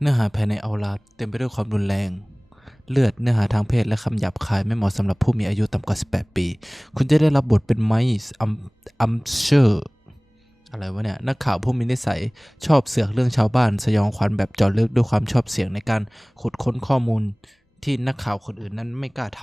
เนื้อหาภายในเอาลาเต็มไปด้วยความรุนแรง เลือดเนื้อหาทางเพศและคำหยาบคายไม่เหมาะสำหรับผู้มีอายุต่ำกว่า 18 ปี คุณจะได้รับบทเป็นไมซ์อัมอัมเชอร์อะไรวะเนี่ยนักข่าวผู้มีนิสัยชอบเสือกเรื่องชาวบ้าน สยองขวัญแบบจาะลึกด้วยความชอบเสียงในการขุดค้นข้อมูลที่นักข่าวคนอื่นนั้นไม่กล้าท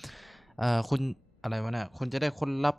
ำอ่อคุณอะไรวะเนี่ยคุณจะได้คนลับ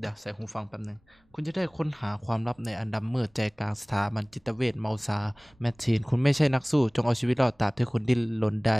เดี๋ยวใส่หูฟังแป๊บนึงคุณจะได้ค้นหาความลับในอันดำมืดใจกลางสถาบันจิตเวชเมาซา แมชชีน คุณไม่ใช่นักสู้ จงเอาชีวิตรอดตราบที่คุณดิ้นรนได้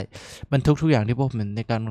บันทึกทุกอย่างที่พบเห็นในการ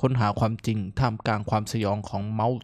ค้นหาความจริงท่ามกลางความสยองของเมาส์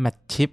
แมทชิป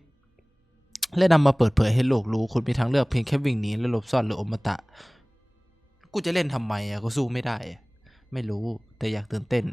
และนำมาเปิดเผยให้โลกรู้ คุณมีทางเลือกเพียงแค่วิ่งหนีและหลบซ่อนหรืออมตะ กูจะเล่นทำไมอะก็สู้ไม่ได้ ไม่รู้แต่อยากตื่นเต้น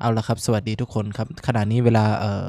เอาละครับ สวัสดีทุกคนครับขณะนี้เวลาเอ่อ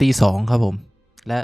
ตีสองครับผม และ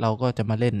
เราก็จะมาเล่น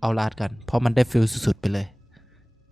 เอาลาดกัน เพราะมันได้ฟิลสุด ๆ ไปเลย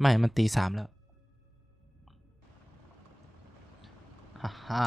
ไม่ มันตีสามแล้วฮ่าฮ่า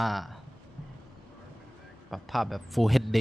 ปรับภาพแบบ Full HD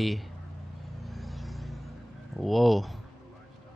โว้ว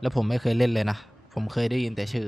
แล้วผมไม่เคยเล่นเลยนะ ผมเคยได้ยินแต่ชื่อ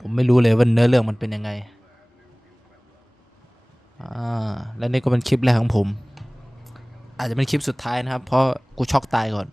ผมไม่รู้เลยว่าเนื้อเรื่องมันเป็นยังไง อ่า และนี่ก็เป็นคลิปแรกของผม อาจจะเป็นคลิปสุดท้ายนะครับ เพราะกูช็อกตายก่อน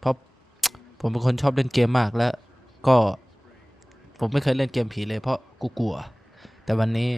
เพราะผมเป็นคนชอบเล่นเกมมากและก็ ผมไม่เคยเล่นเกมผีเลยเพราะกูกลัว แต่วันนี้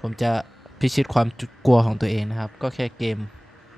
ผมจะพิชิตความกลัวของตัวเองนะครับ ก็แค่เกม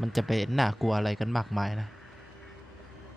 มันจะไปน่ากลัวอะไรกันมากมายนะ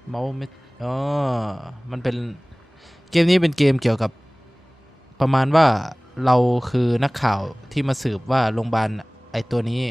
เมาส์ไม่อ๋อมันเป็นเกมนี้เป็นเกมเกี่ยวกับประมาณว่าเราคือนักข่าวที่มาสืบว่าโรงพยาบาลไอตัวนี้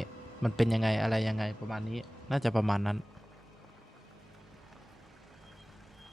มันเป็นยังไงอะไรยังไงประมาณนี้ น่าจะประมาณนั้น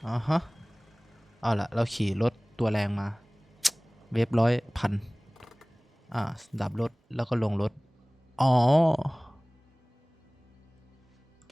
อ๋อฮะเอาละเราขี่รถตัวแรงมา เวฟร้อยพันอ่าดับรถแล้วก็ลงรถ อ๋อ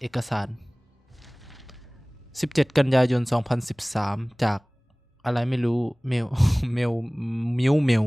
เอกสาร 17 กันยายน 2013 จากอะไรไม่รู้ เมล เมลมิวเมล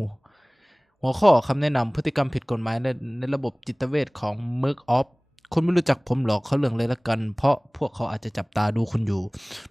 หัวข้อคำแนะนำพฤติกรรมผิดกฎหมายในในระบบจิตเวชของ m e r k o f คุณไม่รู้จักผมหรอกเขาเรื่องเลยละกัน เพราะพวกเขาอาจจะจับตาดูคุณอยู่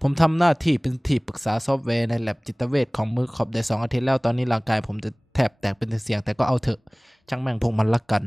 ผมทำหน้าที่เป็นที่ปรึกษาซอฟต์แวร์ในแลบจิตเวชของ m e r k o f ได้2อาทิตย์แล้วตอนนี้ร่างกายผมจะแทบแตกเป็นเสียง แต่ก็เอาเถอะช่างแม่งพวกมันละกัน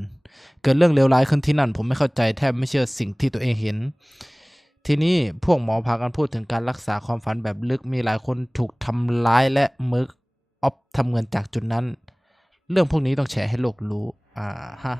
เกิดเรื่องเลวร้ายขึ้นที่นั่น ผมไม่เข้าใจแทบไม่เชื่อสิ่งที่ตัวเองเห็น ทีนี้พวกหมอพากันพูดถึงการรักษาความฝันแบบลึกมีหลายคนถูกทำร้ายและมึกออฟทำเงินจากจุดนั้น เรื่องพวกนี้ต้องแชร์ให้โลกรู้ อ่าฮะ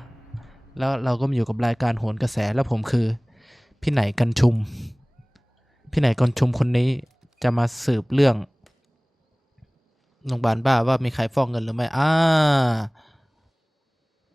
แล้วเราก็มาอยู่กับรายการโหนกระแสแล้วผมคือ พี่ไหนกันชุม พี่ไหนกันชุมคนนี้จะมาสืบเรื่องโรงพยาบาลบ้าว่ามีใครฟอกเงินหรือไม่อ่า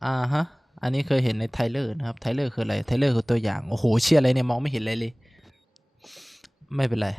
อ่าฮะ อันนี้เคยเห็นในไทเลอร์นะครับ ไทเลอร์คืออะไร ไทเลอร์คือตัวอย่าง โอ้โห เชี่ยอะไรเนี่ย มองไม่เห็นเลยเลย ไม่เป็นไร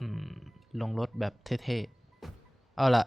อืม ลงรถแบบเท่ๆ เอาละ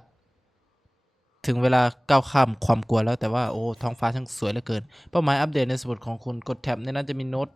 ถึงเวลาก้าวข้ามความกลัวแล้วแต่ว่าโอ้ท้องฟ้าช่างสวยเหลือเกิน เป้าหมายอัปเดตในสมุดของคุณกดแท็บในนั้นจะมีโน้ต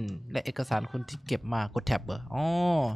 N และเอกสารคุณที่เก็บมากดแท็บเบอร์อ๋อ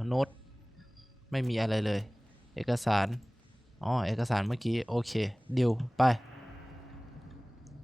โน้ตไม่มีอะไรเลย เอกสารอ๋อเอกสารเมื่อกี้ โอเคดิวไป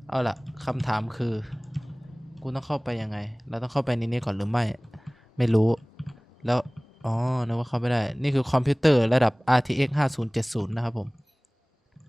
เอาล่ะคำถามคือกูต้องเข้าไปยังไง เราต้องเข้าไปในนี้ก่อนหรือไม่ ไม่รู้ แล้ว อ๋อนึกว่าเข้าไม่ได้ นี่คือคอมพิวเตอร์ระดับ RTX 5070 นะครับผม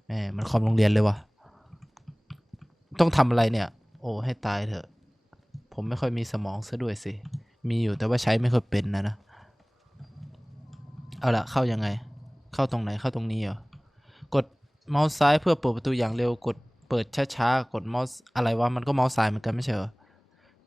แหมมันคอมโรงเรียนเลยวะต้องทำอะไรเนี่ย โอ้ให้ตายเถอะ ผมไม่ค่อยมีสมองซะด้วยสิ มีอยู่แต่ว่าใช้ไม่ค่อยเป็นนะนะ เอาละเข้ายังไง เข้าตรงไหนเข้าตรงนี้เหรอกดเมาส์ซ้ายเพื่อเปิดประตูอย่างเร็วกดเปิดช้าๆกดเมาส์อะไรวะมันก็เมาส์ซ้ายเหมือนกันไม่ใช่เหรอ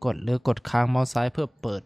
กดหรือกดค้างเมาส์ซ้ายเพื่อเปิด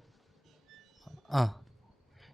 อะ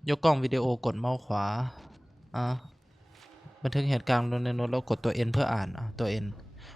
ยกกล้องวิดีโอกดเมาส์ขวาอะ บันทึกเหตุการณ์ลงในโน้ตแล้วกดตัว N เพื่ออ่านอะตัว N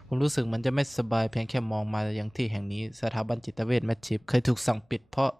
ผมรู้สึกมันจะไม่สบายเพียงแค่มองมาอย่างที่แห่งนี้สถาบันจิตเวชแมทชิปเคยถูกสั่งปิดเพราะ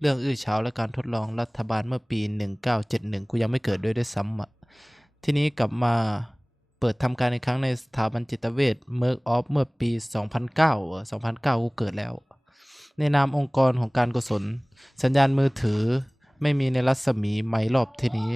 เรื่องอื้อฉาและการทดลองรัฐบาลเมื่อปี 1971 กูยังไม่เกิดด้วยด้วยซ้ำอะทีนี้กลับมาเปิดทำการในครั้งในสถาบันจิตเวชเมอร์กออฟเมื่อปี 2009เออ2009 กูเกิดแล้ว ในนามองค์กรของการกุศล สัญญาณมือถือไม่มีในรัศมีไมล์รอบที่นี้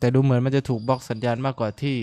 แต่ดูเหมือนมันจะถูกบล็อกสัญญาณมากกว่าที่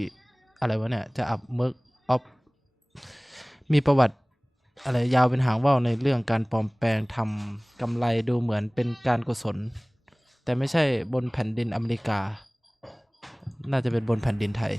อะไรวะเนี่ย จะอับเมอร์กออฟมีประวัติอะไรยาวเป็นหางว่าวในเรื่องการปลอมแปลงทำกำไรดูเหมือนเป็นการกุศล แต่ไม่ใช่บนแผ่นดินอเมริกา น่าจะเป็นบนแผ่นดินไทย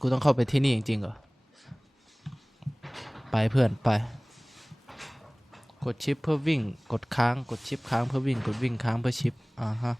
กูต้องเข้าไปที่นี่จริงๆเหรอ ไปเพื่อนไป กดชิปเพื่อวิ่ง กดค้าง กดชิปค้างเพื่อวิ่ง กดวิ่งค้างเพื่อชิป อ่าฮะ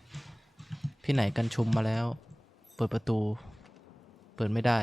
พี่ไหนกันชุมมาแล้ว เปิดประตู เปิดไม่ได้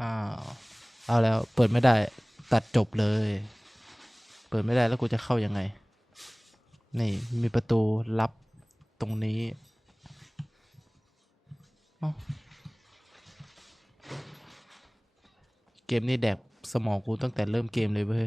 อ้าว เอาแล้ว เปิดไม่ได้ ตัดจบเลย เปิดไม่ได้แล้วกูจะเข้ายังไง นี่มีประตูลับตรงนี้เกมนี้แดก สมองกูตั้งแต่เริ่มเกมเลยเว้ย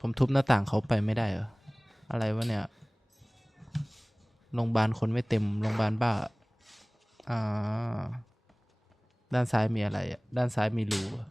ผมทุบหน้าต่างเขาไปไม่ได้เหรอ อะไรวะเนี่ย โรงพยาบาลคนไม่เต็ม โรงพยาบาลบ้า อ่า ด้านซ้ายมีอะไรอะ ด้านซ้ายมีรูอะ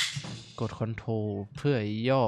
กดคอนโทรลเพื่อย่อ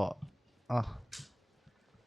อะ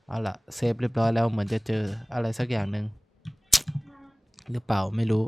เอาละเซฟเรียบร้อยแล้วเหมือนจะเจออะไรสักอย่างหนึ่งหรือเปล่าไม่รู้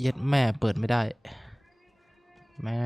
เย็ดแม่เปิดไม่ได้ แม่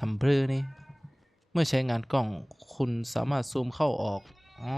ทำเพรือนี่ เมื่อใช้งานกล้องคุณสามารถซูมเข้าออก อ๋อ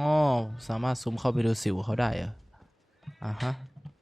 สามารถซูมเข้าไปดูสิวเขาได้เหรออ่าฮะ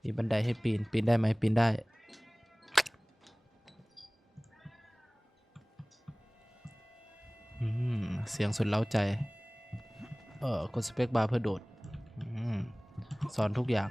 มีบันไดให้ปีน ปีนได้ไหมปีนได้ อืม เสียงสุดเล้าใจ เออกดสเปคบาร์เพื่อโดด อืม สอนทุกอย่าง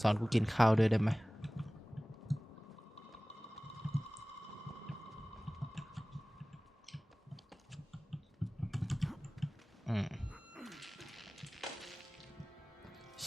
สอนกูกินข้าวด้วยได้ไหม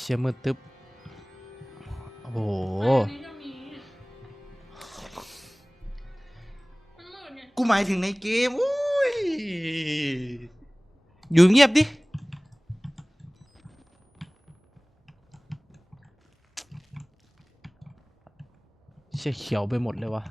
ชี่ยมืดตึ๊บ โอ้โหอันนี้ก็มีมันมืดไงกูหมายถึงในเกมอุ้ย อยู่เงียบดิ เชี่ยเขียวไปหมดเลยวะ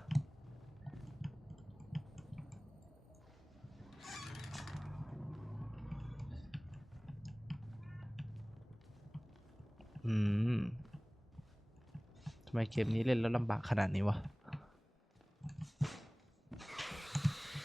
อืมทำไมเกมนี้เล่นแล้วลำบากขนาดนี้วะ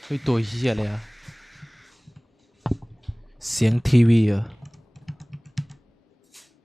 เฮ้ย ตัวเฮียเลยอะเสียงทีวีเหรอ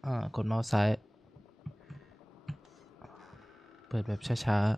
อ่ากดเมาส์ซ้าย เปิดแบบช้าๆ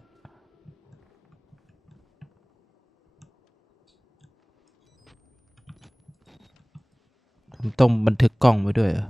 ผมต้องบันทึกกล้องไว้ด้วยเหรอ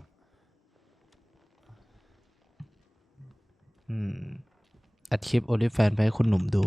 อืมอัดคลิปโอลิแฟนไปให้คุณหนุ่มดู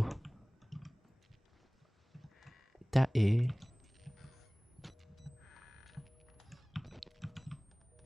จ้าเอ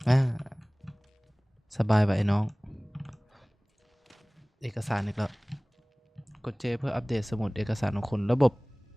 อ่าสบายไปไอ้น้อง เอกสารอีกแล้ว กดเจเพื่ออัปเดตสมุดเอกสารของคุณ ระบบ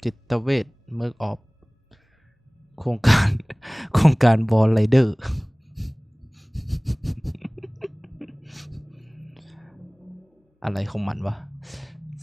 จิตเวชเมิร์กออฟโครงการ โครงการบอลไรเดอร์ อะไรของมันวะ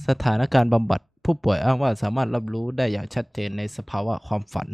สถานการณ์บำบัดผู้ป่วยอ้างว่าสามารถรับรู้ได้อย่างชัดเจนในสภาวะความฝัน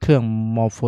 เครื่องมอร์โฟ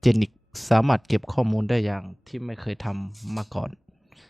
เจนิกสามารถเก็บข้อมูลได้อย่างที่ไม่เคยทำมาก่อน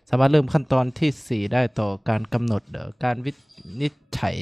สามารถเริ่มขั้นตอนที่ 4 ได้ต่อการกำหนดเอ่อการวินิจฉัย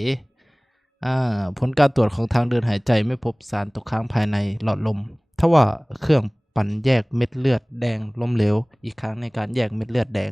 ผลการตรวจของทางเดินหายใจไม่พบสารตกค้างภายในหลอดลมทว่าเครื่องปั่นแยกเม็ดเลือดแดงล้มเหลวอีกครั้งในการแยกเม็ดเลือดแดง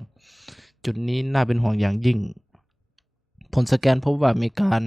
จุดนี้น่าเป็นห่วงอย่างยิ่ง ผลสแกนพบว่ามีการ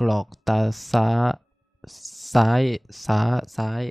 กรอกตาซ้าซ้ายซ้าซ้าย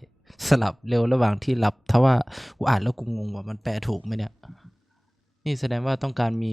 สลับเร็วระหว่างที่หลับถ้าว่ากูอ่านแล้วกูงงว่ามันแปลถูกไหมเนี่ย นี่แสดงว่าต้องการมี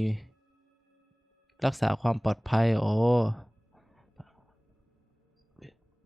รักษาความปลอดภัย โอ้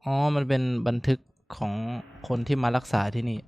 อ๋อ มันเป็นบันทึกของคนที่มารักษาที่นี่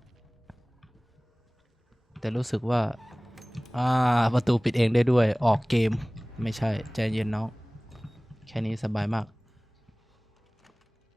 แต่รู้สึกว่า อ่า ประตูปิดเองได้ด้วย ออกเกม ไม่ใช่ ใจเย็นน้อง ค่นี้สบายมาก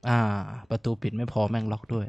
อ่า ประตูปิดไม่พอแม่งล็อกด้วย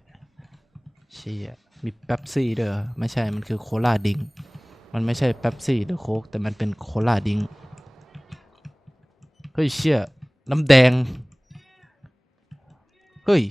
เชี่ย มีเป๊ปซี่เด้อไม่ใช่ มันคือโคลาดิง มันไม่ใช่เป๊ปซี่หรือโค้กแต่มันเป็นโคลาดิง เฮ้ยเชี่ย น้ำแดง เฮ้ย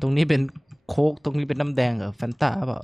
ตรงนี้เป็นโค้กตรงนี้เป็นน้ำแดงเหรอแฟนตาเปล่า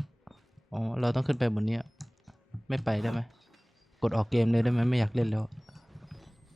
อ๋อ เราต้องขึ้นไปบนนี้ ไม่ไปได้ไหม กดออกเกมเลยได้ไหมไม่อยากเล่นแล้ว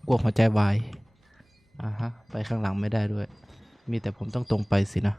กลัวหัวใจวาย อ่าฮะ ไปข้างหลังไม่ได้ด้วย มีแต่ผมต้องตรงไปสินะ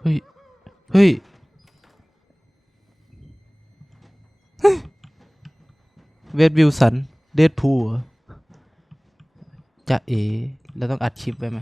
เฮ้ย เฮ้ยเฮ้ยเวดวิลสัน เดดพูลจะเอแล้วต้องอัดคลิปไว้ไหม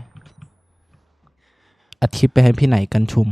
อัดคลิปไปให้พี่ไหนกันชุม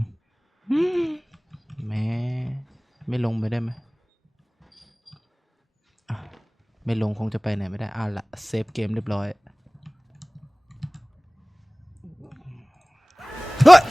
แม่ ไม่ลงไปได้ไหมอะ ไม่ลงคงจะไปไหนไม่ได้อะละเซฟเกมเรียบร้อย เฮ้ย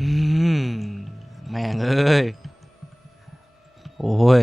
อืม แม่งเอ้ย โอ้ย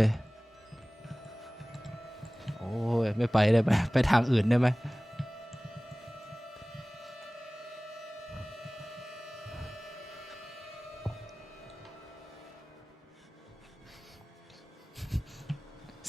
โอ้ย ไม่ไปได้ไหมไปทางอื่นได้ไหม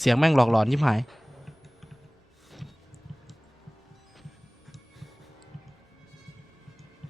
สียงแม่งหลอกหลอนยิบหาย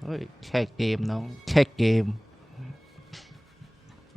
เฮ้ยแค่เกมน้องแค่เกม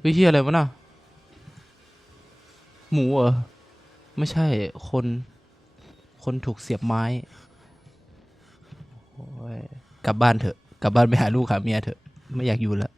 วิธียอะไรวะน่ะ หมูเหรอ ไม่ใช่คน คนถูกเสียบไม้กลับบ้านเถอะ กลับบ้านไปหาลูกหาเมียเถอะ ไม่อยากอยู่แล้ว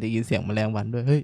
ได้ยินเสียงแมลงวันด้วย เฮ้ย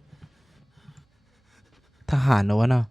ทหารเหรอวะน่ะ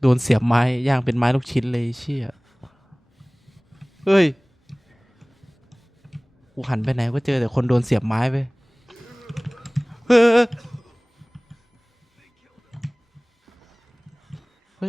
โดนเสียบไม้ย่างเป็นไม้ลูกชิ้นเลยเชี่ย เฮ้ย กูหันไปไหนก็เจอแต่คนโดนเสียบไม้ไปเฮ้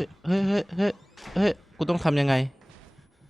ย เฮ้ย เฮ้ย เฮ้ย เฮ้ย กูต้องทำยังไง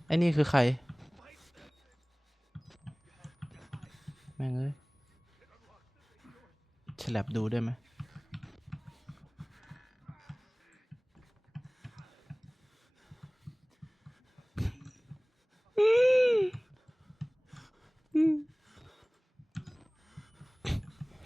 ไอ้นี่คือใคร แม่งเอ้ย ฉลับดูได้ไหม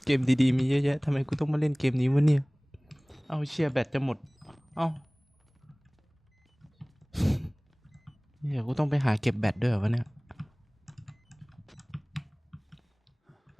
เกมดีๆมีเยอะแยะทำไมกูต้องมาเล่นเกมนี้วะเนี่ย เอาเชียร์แบตจะหมด เอาเดี๋ยวกูต้องไปหาเก็บแบตด้วยเหรอวะเนี่ย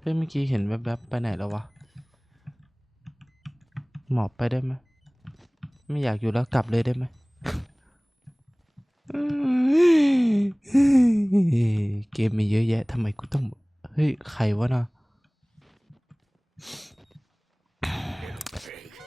เฮ้ยเมื่อกี้เห็นแวบๆไปไหนแล้ววะ หมอบไปได้ไหมไม่อยากอยู่แล้วกลับเลยได้ไหมเกมมีเยอะแยะทำไมกูต้องเฮ้ยใครวะนะ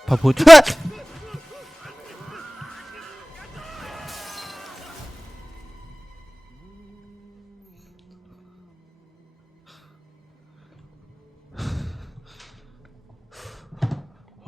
พระพุทธ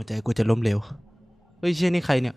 ใจกูจะล้มเหลว เฮ้ยเชี่ยนี่ใครเนี่ย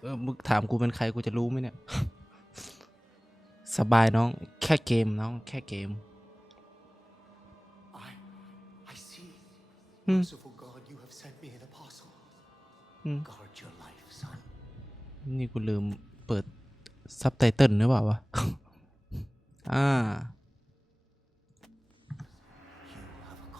เออมึงถามกูเป็นใครกูจะรู้ไหมเนี่ย สบายน้อง แค่เกมน้อง แค่เกม I, I see. Hmm. Merciful God, you have sent me an apostle. Hmm. Guard your life, son. นี่กูลืมเปิดซับไตเติลหรือเปล่าวะ อ่า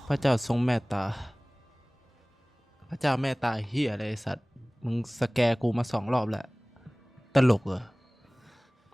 พระเจ้าทรงเมตตาพ ระเจ้าเมตตายเฮียอะไรสัตว์มึงสแกกูมาสองรอบแล้วตลกเหรอ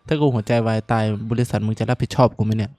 ถ้ากูหัวใจวายตายบริษัทมึงจะรับผิดชอบกูไหมเนี่ย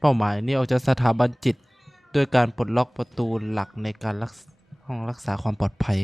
เป้าหมายนี่ออกจากสถาบันจิตด้วยการปลดล็อกประตูหลักในการรักห้องรักษาความปลอดภัย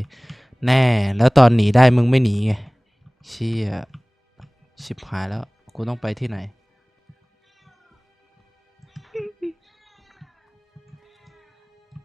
แน่ แล้วตอนหนีได้มึงไม่หนีไงเชี่ยชิบหายแล้ว กูต้องไปที่ไหน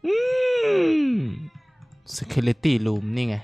อืม security room นี่ไง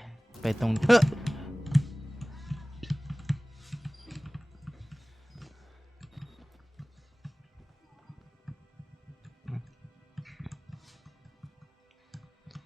ไปตรงเฮ้อ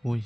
อุ้ย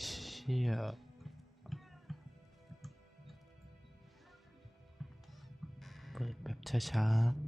เชี่ยเปิดแบบช้าๆ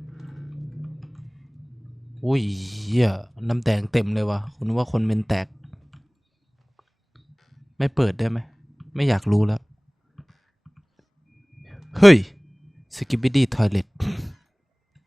อุ้ยเหี้ยน้ำแดงเต็มเลยวะคุณว่าคนเมนแตก ไม่เปิดได้ไหม ไม่อยากรู้แล้ว เฮ้ยสกิป i ดี้ทอยเล็ต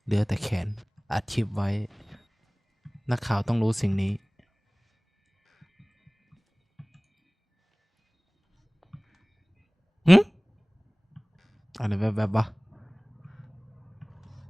เหลือแต่แขนอัดคลิปไว้ นักข่าวต้องรู้สิ่งนี้ หึออะไรแบบแบบวะ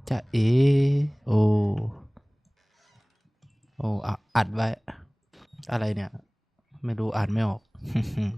จะเอโอ โอ้อัดไว้ อะไรเนี่ย ไม่รู้อ่านไม่ออก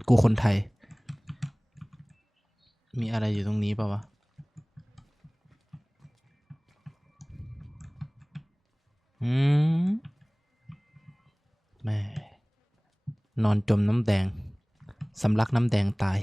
กูคนไทย มีอะไรอยู่ตรงนี้ป่าวะอืมแม่นอนจมน้ำแดง สำลักน้ำแดงตาย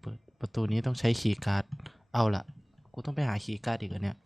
เปิดประ ตูนี้ต้องใช้คีย์การ์ด เอาละกูต้องไปหาคีย์การ์ดอีกแล้วเนี่ย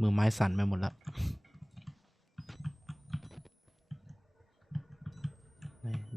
มือไม้สั่นไปหมดละ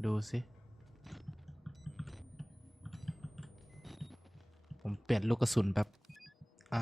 ดูสิ ผมเปลี่ยนลูกกระสุนแบบอะ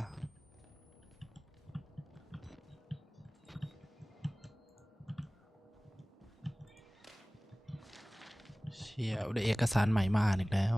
เชี่ยได้เอกสารใหม่มาอีกแล้ว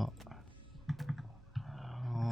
อ๋อ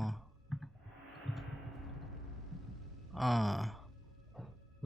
อ่า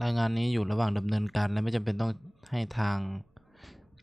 รายงานนี้อยู่ระหว่างดำเนินการและไม่จำเป็นต้องให้ทาง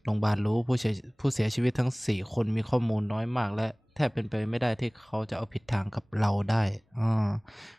โรงพยาบาลรู้ผู้เสียผู้เสียชีวิตทั้งสี่คนมีข้อมูลน้อยมาก และแทบเป็นไปไม่ได้ที่เขาจะเอาผิดทางกับเราได้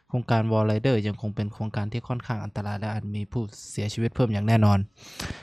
โครงการวอลไรเดอร์ยังคงเป็นโครงการที่ค่อนข้างอันตรายและอาจมีผู้เสียชีวิตเพิ่มอย่างแน่นอน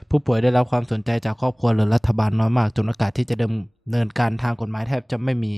ผู้ป่วยได้รับความสนใจจากครอบครัวหรือรัฐบาลน้อยมากจนโอกาสที่จะดำเนินการทางกฎหมายแทบจะไม่มี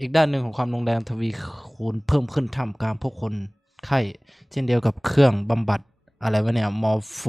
อีกด้านหนึ่งของความรุนแรงทวีคูณเพิ่มขึ้นท่ามกลางผู้คน ไข้ เช่นเดียวกับเครื่องบำบัดอะไรวะเนี่ยมอร์โฟ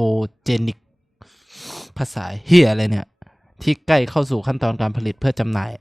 เจนิกภาษาเฮียอะไรเนี่ย ที่ใกล้เข้าสู่ขั้นตอนการผลิตเพื่อจำหน่าย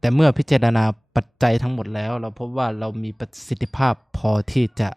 แต่เมื่อพิจารณาปัจจัยทั้งหมดแล้ว เราพบว่าเรามีประสิทธิภาพพอที่จะ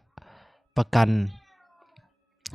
ประกัน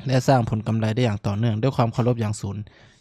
และสร้างผลกำไรได้อย่างต่อเนื่อง ด้วยความเคารพอย่างสูง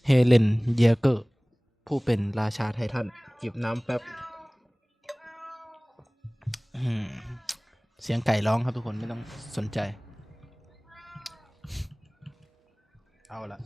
เฮเลนเยเกอร์ ผู้เป็นราชาไททันจิบน้ำแป๊บ อืม เสียงไก่ร้องครับทุกคนไม่ต้องสนใจ เอาละ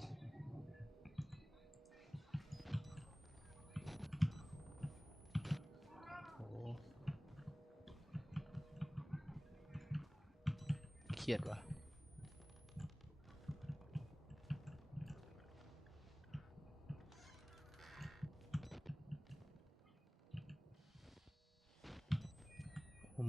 เครียดว่ะ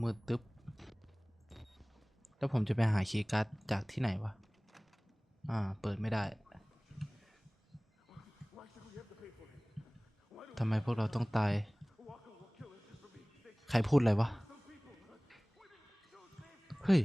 มืดตึ๊บ แล้วผมจะไปหาคีย์การ์ดจากที่ไหนวะ อ่า เปิดไม่ได้ ทำไมพวกเราต้องตาย ใครพูดอะไรวะ เฮ้ย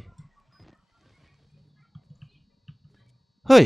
เฮ้ย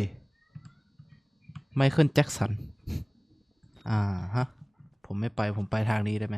ไมเคิลแจ็คสัน อ่าฮะ ผมไม่ไป ผมไปทางนี้ได้ไหม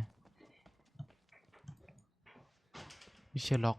ไม่เชื่อล็อก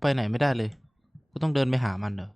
ไปไหนไม่ได้เลย กูต้องเดินไปหามันเหรอ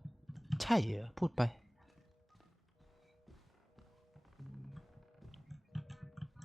ใช่เหรอ พูดไป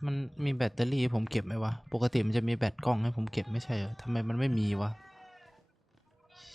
มันมีแบตเตอรี่ผมเก็บไหมวะ ปกติมันจะมีแบตกล้องให้ผมเก็บไม่ใช่เหรอทำไมมันไม่มีวะ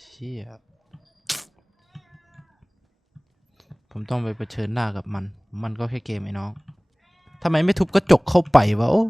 เชี่ย ผมต้องไปเผชิญหน้ากับมัน มันก็แค่เกมไอ้น้องทำไมไม่ทุบกระจกเข้าไปวะโอ้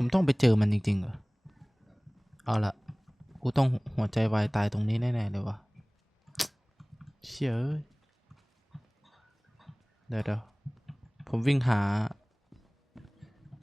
ผมต้องไปเจอมันจริงๆเหรอ เอาละกูต้องหัวใจวายตายตรงนี้แน่ๆเลยวะเชี่ยเอ้ยเดี๋ยวเดี๋ยวผมวิ่งหา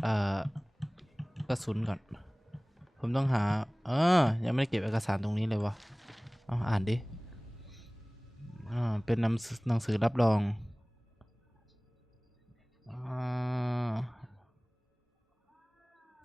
เอ่อ กระสุนก่อน ผมต้องหา เออ ยังไม่ได้เก็บเอกสารตรงนี้เลยวะเอาอ่านดิ อ่า เป็นนังสือหนังสือรับรอง อ่า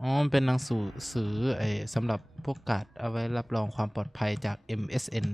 อ๋อ มันเป็นหนังสือสือไอ้สำหรับพวกการ์ดเอาไว้รับรองความปลอดภัยจาก MSN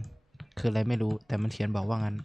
คืออะไรไม่รู้ แต่มันเขียนบอกว่างั้น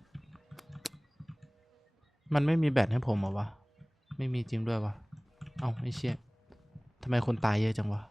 มันไม่มีแบตให้ผมเหรอวะ ไม่มีจริงด้วยวะ เอ้าไอ้เชี่ยทำไมคนตายเยอะจังวะ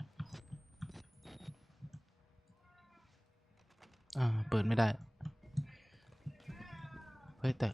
อ่า เปิดไม่ได้ เฮ้ยแต่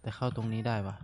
แต่เข้าตรงนี้ได้วะ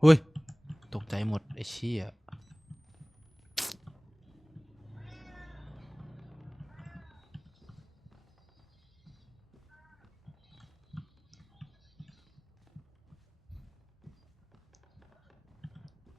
เฮ้ย ตกใจหมด ไอ้เชี่ย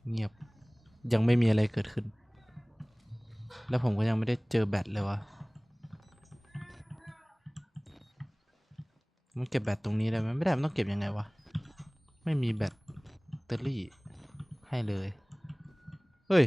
เงียบยังไม่มีอะไรเกิดขึ้น แล้วผมก็ยังไม่ได้เจอแบตเลยวะมันเก็บแบตตรงนี้ได้ไหมไม่ได้มันต้องเก็บยังไงวะ ไม่มีแบตเตอรี่ ให้เลย เฮ้ย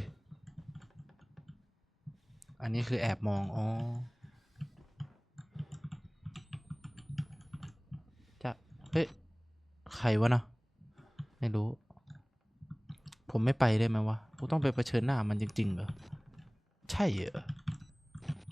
อันนี้คือแอบมอง อ๋อ จะ เฮ้ย ใครวะนะไม่รู้ ผมไม่ไปได้ไหมวะ กูต้องไปเผชิญหน้ามันจริงๆเหรอ ใช่เหรอ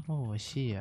โอ้เชี่ย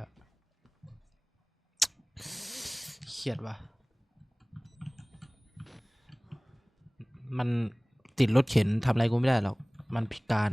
เครียดว่ะ มัน ติดรถเข็นทำอะไรกูไม่ได้หรอก มันพิการ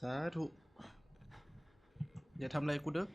สาธุ อย่าทำอะไรกูเด้อ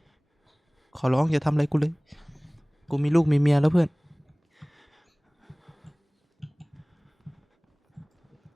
ขอร้องอย่าทำอะไรกูเลย กูมีลูกมีเมียแล้วเพื่อน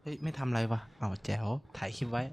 เฮ้ย ไม่ทำอะไรวะเอาแจ๋วถ่ายคลิปไว้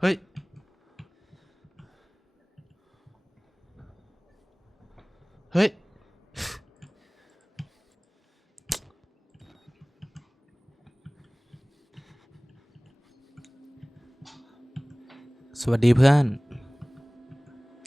เฮ้ย เฮ้ย สวัสดีเพื่อน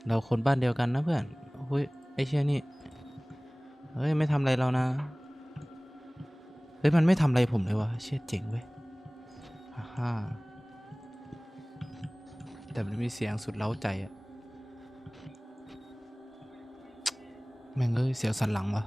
เราคนบ้านเดียวกันนะเพื่อนเฮ้ยไอเชี่ยนี่ เฮ้ย ไม่ทำอะไรเรานะ เฮ้ย มันไม่ทำอะไรผมเลยวะเชี่ยเจ๋งเว้ยฮ่าฮ่าแต่มันมีเสียงสุดเล้าใจอะแม่งเอ้ยเสียวสันหลังวะ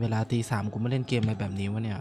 เวลาตีสามกูไมาเล่นเกมอะไรแบบนี้วะเนี่ย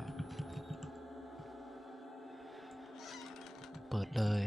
เปิดเลย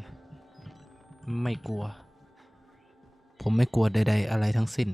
ไม่กลัว ผมไม่กลัวใด ๆ อะไรทั้งสิ้น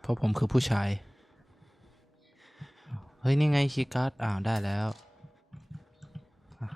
เพราะผมคือผู้ชาย เฮ้ย นี่ไงคีย์การ์ดอ้าวได้แล้ว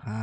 อ่า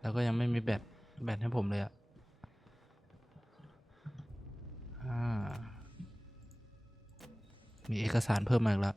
แล้วก็ยังไม่มีแบตแบตให้ผมเลยอะ่ามีเอกสารเพิ่มมาอีกแล้ว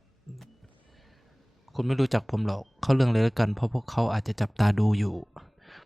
คุณไม่รู้จักผมหรอก เข้าเรื่องเลยแล้วกัน เพราะพวกเขาอาจจะจับตาดูอยู่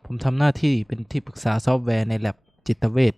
ผมทำหน้าที่เป็นที่ปรึกษาซอฟต์แวร์ในแลบจิตเวช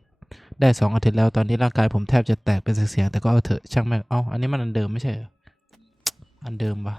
ได้สองอาทิตย์แล้วตอนนี้ร่างกายผมแทบจะแตกเป็นเสียงแต่ก็เอาเถอะช่างแม่งเอ้าอันนี้มันอันเดิมไม่ใช่อันเดิมปะ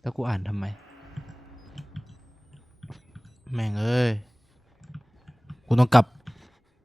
แล้วกูอ่านทำไม แม่งเอ้ย กูต้องกลับ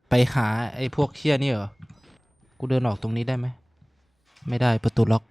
ไปหาไอ้พวกเคี้ยนี่เหรอ กูเดินออกตรงนี้ได้ไหม ไม่ได้ประตูล็อก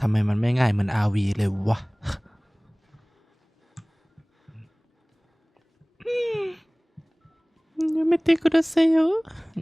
ทำไมมันไม่ง่ายเหมือนอาวีเลยวะ อย่า ไม่ติกุดเซโย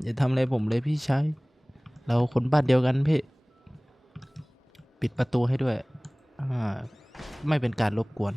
อย่าทำอะไรผมเลยพี่ชายเราคนบ้านเดียวกันพี่ ปิดประตูให้ด้วย อ่า ไม่เป็นการรบกวน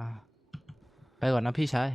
อ่า ไปก่อนนะพี่ชาย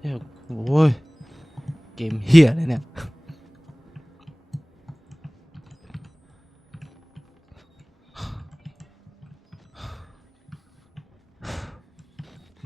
เฮ้ยโอ้ย เกมเฮียเลยเนี่ย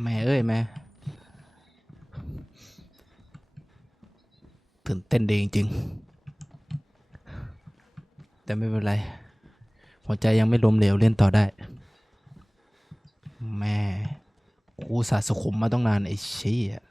แม่เอ้ยแม่ตื่นเต้นดีจริงๆแต่ไม่เป็นไร หัวใจยังไม่ล้มเหลวเล่นต่อได้ แม่กูสะสมมาต้องนานไอ้ชี่ย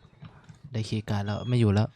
ได้คีการแล้วไม่อยู่แล้ว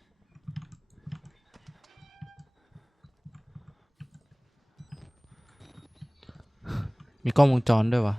กล้องวงจรด้วยวะ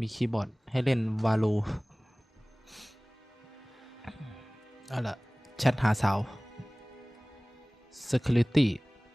มีคีย์บอร์ดให้เล่นวาโลเอาล่ะแชทหาสาว security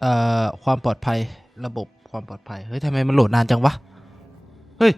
เอ่อ ความปลอดภัยระบบความปลอดภัย เฮ้ยทำไมมันโหลดนานจังวะ เฮ้ย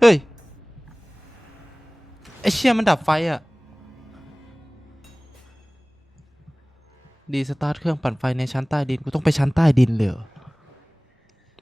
เฮ้ย ไอเชี่ยมันดับไฟอะ ดีสตาร์ทเครื่องปั่นไฟในชั้นใต้ดิน กูต้องไปชั้นใต้ดินเลยเหรอ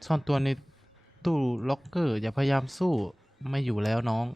ซ่อนตัวในตู้ล็อกเกอร์ อย่าพยายามสู้ไม่อยู่แล้วน้อง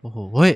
โอ้โห เฮ้ย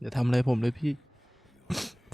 อย่าทำอะไรผมเลยพี่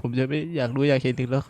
ผมจะไม่อยากรู้อยากเห็นอีกแล้ว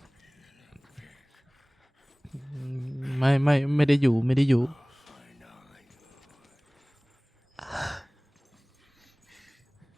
ไม่ไม่ไม่ได้อยู่ไม่ได้อยู่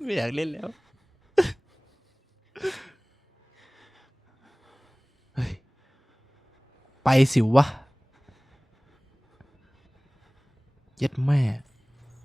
ไม่อยากเล่นแล้ว ไปสิวะ เย็ดแม่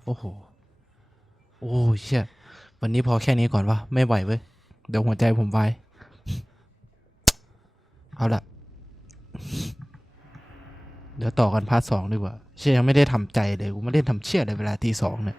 โอ้โห โอ้เชี่ยวันนี้พอแค่นี้ก่อนวะ ไม่ไหวเว้ย เดี๋ยวหัวใจผมวายเอาละเดี๋ยวต่อกันพาร์ทสองดีกว่า เชี่ยยังไม่ได้ทำใจเลย กูไม่ได้ทำเชี่ยเลยเวลาตีสองเนี่ย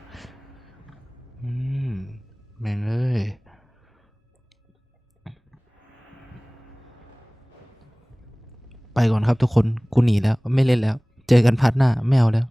อืม แม่งเอ้ยไปก่อนครับทุกคน กูหนีแล้ว ไม่เล่นแล้ว เจอกันพัร์ทหน้า ไม่เอาแล้ว